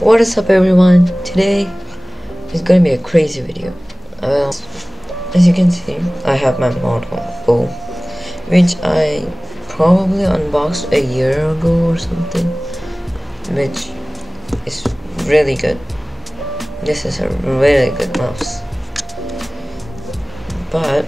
What is up everyone? Today is gonna be a crazy video. Well, as you can see, I have my Model O, which I probably unboxed a year ago or something, which is really good. This is a really good mouse. But,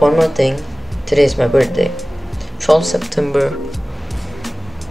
one more thing, today is my birthday. 12 September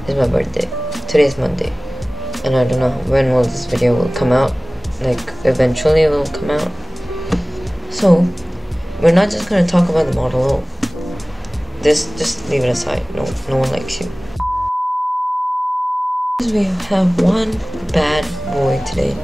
is my birthday. Today is Monday. And I don't know when will this video will come out. Like, eventually it will come out. So, we're not just gonna talk about the model. This, just leave it aside. No, no one likes you. We have one bad boy today.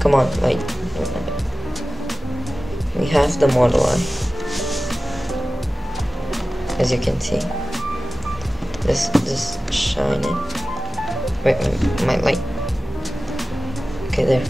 Come on, light. We have the Model I. As you can see. This, this shining. Wait, wait, my light. Okay, there.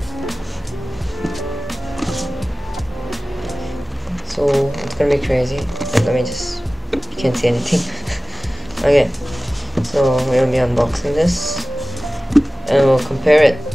So, it's gonna be crazy. Let me just, you can't see anything. okay, so we're gonna be unboxing this. And we'll compare it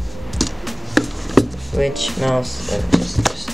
which mouse uh, just, just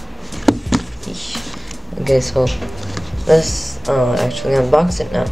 okay so let's uh, actually unbox it now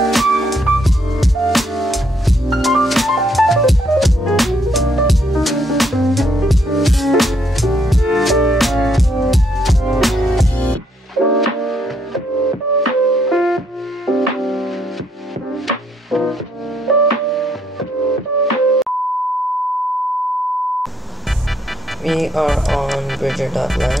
we are on bridger.land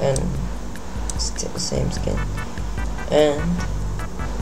and same skin. And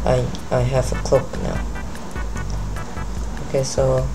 I I have a cloak now. Okay so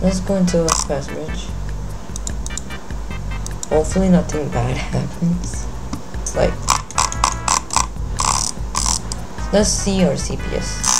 let's go into a fast bridge. Hopefully nothing bad happens. It's like let's see our CPS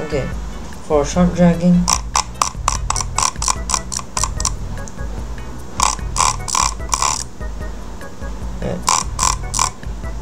okay for short dragging.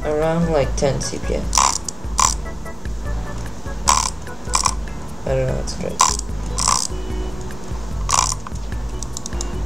Around like 10 CPS I don't know what's right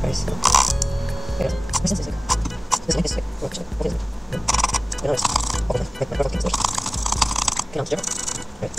I see. Yeah. The on, right?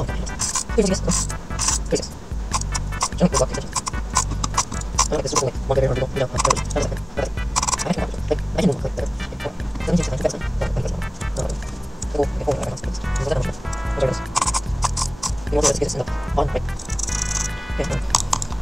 Okay,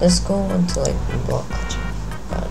let's go into like block. God.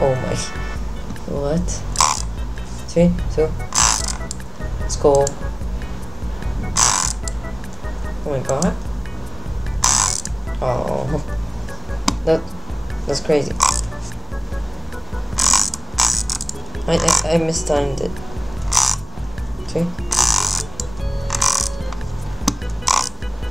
Oh my. What? Three, two. Let's go. Oh my god. Oh, that that's crazy. I I, I mistimed it. See?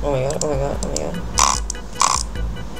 Oh my god! Oh my god! Oh my god!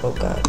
Oh god!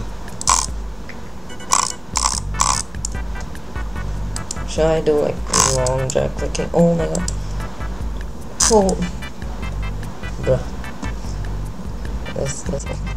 Should I do like long jack clicking? Oh my god! Oh, bruh. Okay.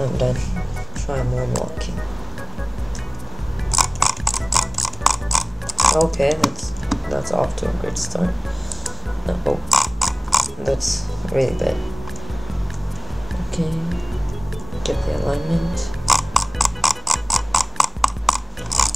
I'm done. Try more walking. Okay, that's that's off to a great start. Uh, oh, that's really bad. Okay, get the alignment.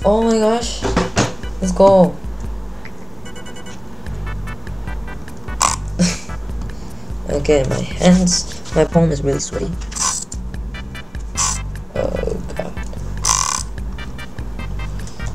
Oh my gosh, let's go. Okay, my hands, my palm is really sweaty. Oh god.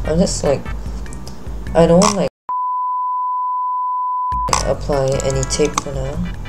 I'm just like, I don't like apply any tape for now.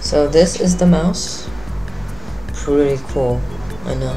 So this is the mouse. Pretty cool. I know.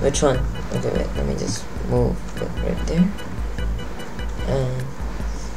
Which one? Okay, wait. Let me just move it right there. Um,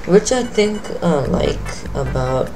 which I think uh, like about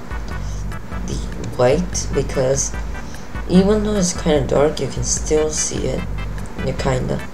the white because even though it's kind of dark, you can still see it. You kinda.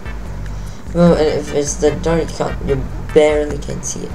Well, if it's the dark, you barely can see it.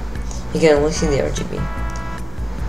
You can only see the RGB.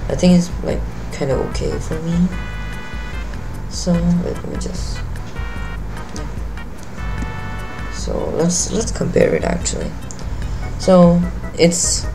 I think it's like kind of okay for me. So let me just. So let's let's compare it actually. So it's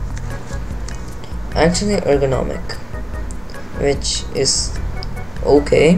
actually ergonomic, which is okay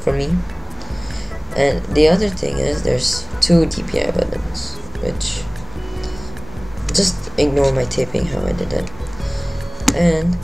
for me. And the other thing is there's two DPI buttons, which just ignore my taping how I did it. And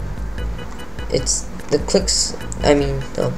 it's the clicks, I mean the,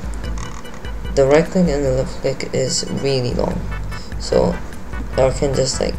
the right click and the left click is really long. So I can just like,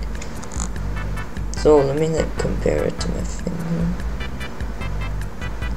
so let me like compare it to my finger.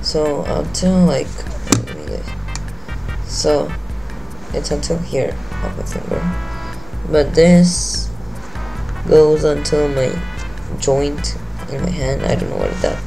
So until like, so it's until here of my finger. But this goes until my joint in my hand. I don't know what that.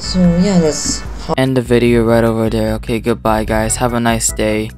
So yeah, let's end the video right over there. Okay, goodbye guys. Have a nice day.